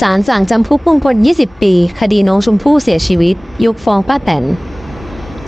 ศาลสั่งจำคุกลุงพล 20 ปี คดีน้องชมพู่เสียชีวิต ยกฟ้องป้าแตน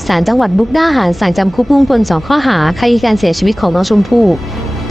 ศาลจังหวัดบุกดาหารสั่งจำคุกลุงพลสองข้อหาคดีการเสียชีวิตของน้องชมพู่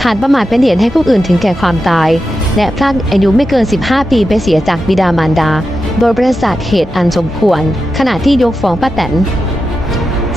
ฐานประมาทเป็นเหตุให้ผู้อื่นถึงแก่ความตาย และพรากอายุไม่เกิน 15 ปีไปเสียจากบิดามารดา โดยประสาทเหตุอันสมควร ขณะที่ยกฟ้องป้าแตน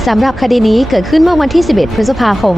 สำหรับคดีนี้เกิดขึ้นเมื่อวันที่ 11 พฤษภาคม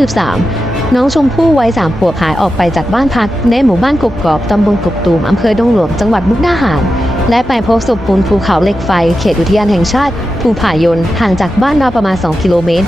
2563 น้องชมพู่วัย3ขวบหายออกไปจากบ้านพักในหมู่บ้านกบกอบตำบลกบตูมอำเภอดงหลวงจังหวัดมุกดาหาร และไปพบศพบนภูเขาเหล็กไฟ เขตอุทยานแห่งชาติ ภูผายนห่างจากบ้านมาประมาณ 2 กิโลเมตร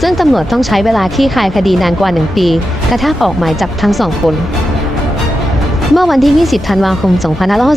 ซึ่งตำรวจต้องใช้เวลาคลี่คลายคดีนานกว่า 1 ปี กระทั่งออกหมายจับทั้งสองคนเมื่อวันที่ 20 ธันวาคม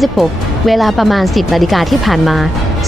2566 เวลาประมาณ 10 นาฬิกาที่ผ่านมา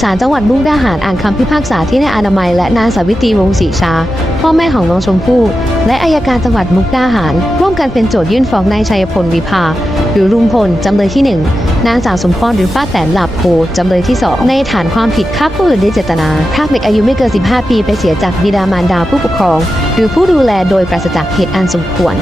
ศาลจังหวัดมุกดาหารอ่านคำพิพากษาที่นายอนามัยและนางสาวิตรีวงศรีชา พ่อแม่ของน้องชมพู่ และอายการจังหวัดมุกดาหาร ร่วมกันเป็นโจทยื่นฟ้องนายชัยพลวิภา หรือลุงพลจำเลยที่ 1 นางสาวสมพรหรือป้าแตนหลาบโพจำเลยที่ 2 ในฐานความผิดฆ่าผู้อื่นด้วยเจตนาพรากเด็กอายุไม่เกิน 15 ปีไปเสียจากบิดามารดาผู้ปกครอง หรือผู้ดูแลโดยปราศจากเหตุอันสมควร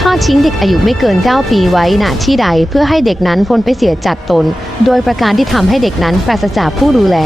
ทอดทิ้งเด็กอายุไม่เกิน 9 ปีไว้ณที่ใดเพื่อให้เด็กนั้นพ้นไปเสียจากตน โดยประการที่ทำให้เด็กนั้นปราศจากผู้ดูแล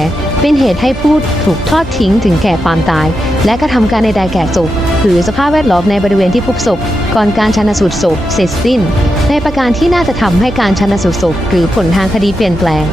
เป็นเหตุให้ผู้ถูกทอดทิ้งถึงแก่ความตาย และกระทำการใดๆแก่ศพหรือสภาพแวดล้อมในบริเวณที่พบศพก่อนการชันสูตรศพเสร็จสิ้น ในประการที่น่าจะทำให้การชันสูตรศพหรือผลทางคดีเปลี่ยนแปลง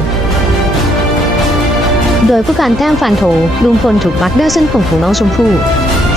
โดยผู้การแต้มฟันโถลุงพลถูกมัดด้วยเส้นผมของน้องชมพู่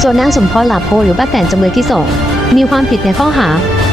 ส่วนนางสมพรหลาโพหรือป้าแตนจำเลยที่2 มีความผิดในข้อหา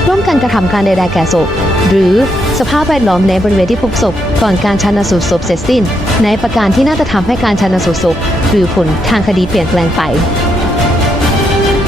ร่วมกันกระทำการใดๆแก่ศพ หรือสภาพแวดล้อมในบริเวณที่พบศพก่อนการชันสูตรศพเสร็จสิ้น ในประการที่น่าจะทำให้การชันสูตรศพหรือผลทางคดีเปลี่ยนแปลงไป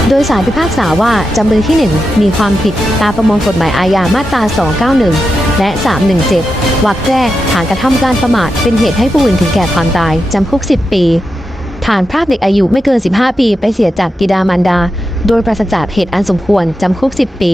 โดยสารพิพากษาว่าจำเลยที่ 1 มีความผิดตามประมวลกฎหมายอาญามาตรา 291 และ 317 วรรคแรกฐานกระทำการประมาทเป็นเหตุให้ผู้อื่นถึงแก่ความตาย จำคุก 10 ปี ฐานพรากเด็กอายุไม่เกิน 15 ปีไปเสียจากกิดามารดา โดยปราศจากเหตุอันสมควร จำคุก 10 ปี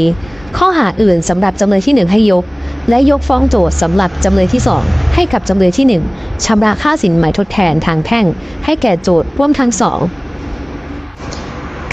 ข้อหาอื่นสำหรับจำเลยที่ 1 ให้ยก และยกฟ้องโจทย์สำหรับจำเลยที่ 2 ให้กับจำเลยที่ 1ชำระค่าสินไหมทดแทนทางแพ่ง ให้แก่โจทย์ร่วมทั้งสอง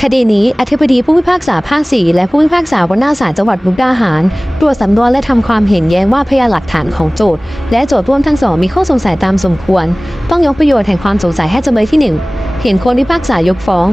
คดีนี้อธิบดีผู้พิพากษาภาค4และผู้พิพากษาบนหน้าศาลจังหวัดมุกดาหาร ตรวจสำนวนและทำความเห็นแย้งว่าพยานหลักฐานของโจทย์และโจทย์ร่วมทั้งสองมีข้อสงสัยตามสมควร ต้องยกประโยชน์แห่งความสงสัยให้จำเลยที่1เห็นคนพิพากษายกฟ้อง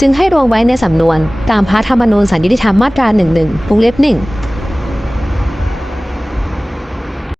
จึงให้รวงไว้ในสำนวน ตามพระธรรมนูญสันติธรรมมาตรา11วงเล็บหนึ่ง